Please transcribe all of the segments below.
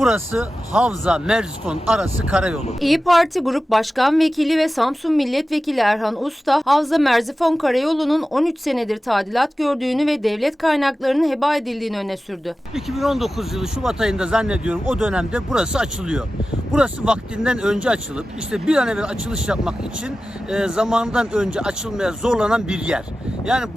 Burası Havza Merzifon arası karayolu. İyi Parti Grup Başkan Vekili ve Samsun Milletvekili Erhan Usta, Havza Merzifon Karayolu'nun 13 senedir tadilat gördüğünü ve devlet kaynaklarının heba edildiğini öne sürdü. 2019 yılı Şubat ayında zannediyorum o dönemde burası açılıyor. Burası vaktinden önce açılıp işte bir an evvel açılış yapmak için e, zamandan önce açılmaya zorlanan bir yer. Yani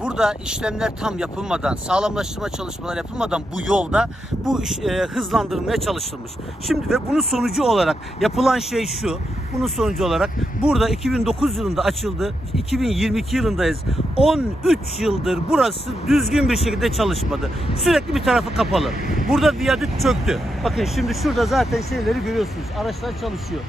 burada işlemler tam yapılmadan, sağlamlaştırma çalışmaları yapılmadan bu yolda bu iş e, hızlandırılmaya çalışılmış. Şimdi ve bunun sonucu olarak yapılan şey şu. Bunun sonucu olarak burada 2009 yılında açıldı. 2022 yılındayız. 13 yıldır burası düzgün bir şekilde çalışmadı. Sürekli bir tarafı kapalı. Burada viyadük çöktü. Bakın şimdi şurada zaten şeyleri görüyorsunuz. Araçlar çalışıyor.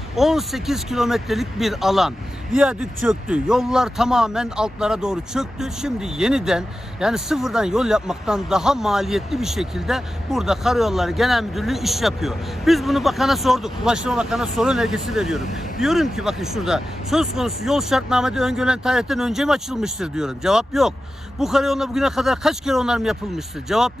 18 kilometrelik bir alan. Viyadük çöktü. Yollar tamamen altlara doğru çöktü. Şimdi yeniden yani sıfırdan yol yapmaktan daha maliyetli bir şekilde burada Karayolları Genel Müdürlüğü iş yapıyor. Biz bunu bakana sorduk. Ulaştırma Bakanı'na soru önergesi veriyorum. Diyorum ki bakın şurada söz konusu yol şartnamede öngörülen tarihten önce mi açılmıştır diyorum. Cevap yok. Bu karayoluna bugüne kadar kaç kere onarım yapılmıştır? Cevap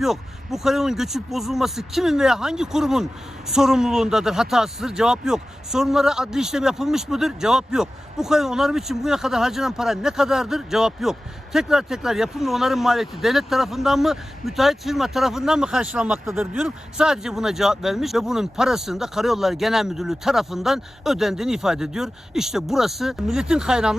yok. Bu karayolun göçüp bozulması kimin veya hangi kurumun sorumluluğundadır, hatasıdır? Cevap yok. Sorunlara adli işlem yapılmış mıdır? Cevap yok. Bu karayolun onarım için bugüne kadar harcanan para ne kadardır? Cevap yok. Tekrar tekrar yapım ve onarım maliyeti devlet tarafından mı, müteahhit firma tarafından mı karşılanmaktadır diyorum. Sadece buna cevap vermiş ve bunun parasını da Karayolları Genel Müdürlüğü tarafından ödendiğini ifade ediyor. İşte burası milletin kaynağına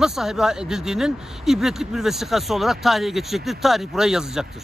nasıl heba edildiğinin ibretlik bir vesikası olarak tarihe geçecektir. Tarih burayı yazacaktır.